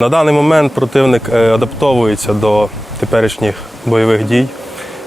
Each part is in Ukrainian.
На даний момент противник е, адаптовується до теперішніх бойових дій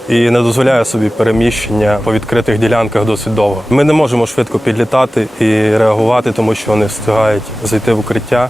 і не дозволяє собі переміщення по відкритих ділянках досить довго. Ми не можемо швидко підлітати і реагувати, тому що вони встигають зайти в укриття.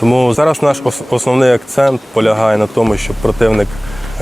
Тому зараз наш основний акцент полягає на тому, щоб противник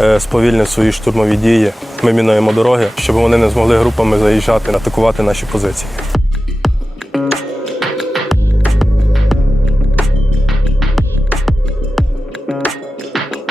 е, сповільнив свої штурмові дії. Ми мінуємо дороги, щоб вони не змогли групами заїжджати, атакувати наші позиції.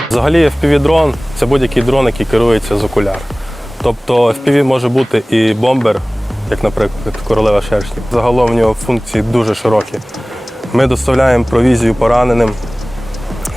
Взагалі FPV-дрон це будь-який дрон, який керується з окуляр. Тобто FPV може бути і бомбер, як, наприклад, королева шершні. Загалом в нього функції дуже широкі. Ми доставляємо провізію пораненим,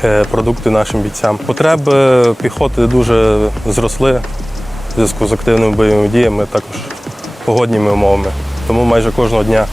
е, продукти нашим бійцям. Потреби піхоти дуже зросли в зв'язку з активними бойовими діями, також погодніми умовами. Тому майже кожного дня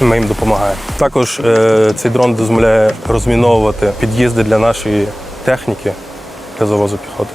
ми їм допомагаємо. Також е, цей дрон дозволяє розміновувати під'їзди для нашої техніки для завозу піхоти.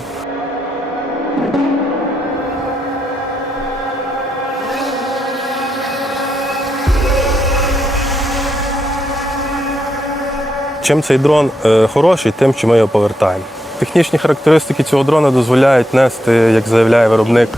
Чим цей дрон е, хороший, тим, що ми його повертаємо. Технічні характеристики цього дрона дозволяють нести, як заявляє виробник,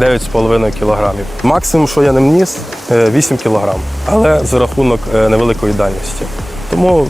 9,5 кг. Максимум, що я ним ніс, е, 8 кг, але за рахунок е, невеликої дальності. Тому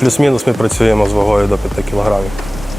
плюс-мінус ми працюємо з вагою до 5 кг.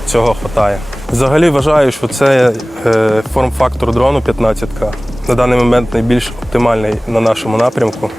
Цього вистачає. Взагалі вважаю, що це е, форм-фактор дрону 15К на даний момент найбільш оптимальний на нашому напрямку,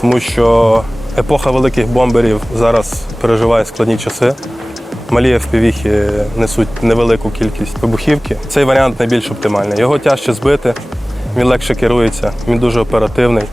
тому що епоха великих бомберів зараз переживає складні часи. Малі FPV несуть невелику кількість вибухівки. Цей варіант найбільш оптимальний. Його тяжче збити, він легше керується, він дуже оперативний.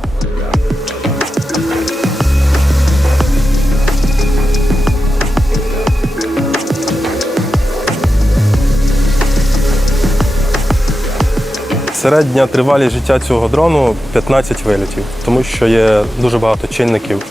Середня тривалість життя цього дрону 15 вилітів, тому що є дуже багато чинників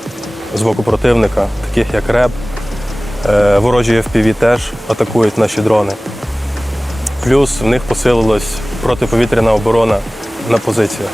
з боку противника, таких як РЕБ, е, ворожі FPV теж атакують наші дрони. Плюс в них посилилась протиповітряна оборона на позиціях.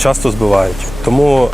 Часто збивають. Тому,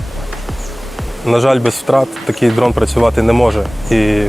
на жаль, без втрат такий дрон працювати не може. І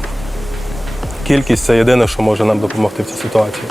кількість це єдине, що може нам допомогти в цій ситуації.